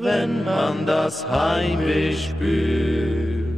wenn man das Heimweh spürt,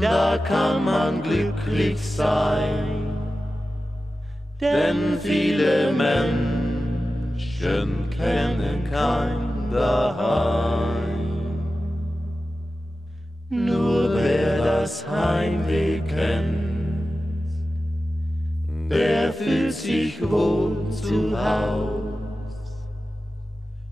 da kann man glücklich sein, denn viele Menschen kennen kein Daheim. Nur wer das Heimweh kennt, der fühlt sich wohl zu Haus.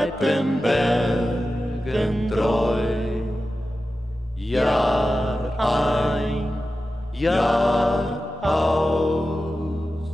Bleibt den Bergen treu, Jahr ein, Jahr aus.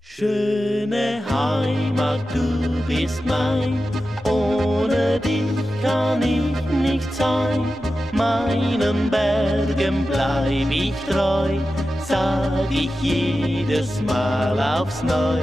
Schöne Heimat, du bist mein, ohne dich kann ich nicht sein. Meinen Bergen bleib ich treu, sag ich jedes Mal aufs Neu.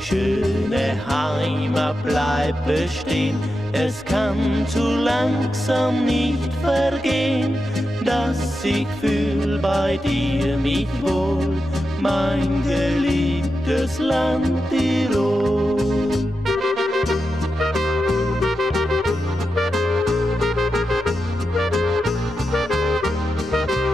Schöne Heimat bleibt bestehen, es kann zu langsam nicht vergehen, dass ich fühl bei dir mich wohl, mein geliebtes Land Tirol.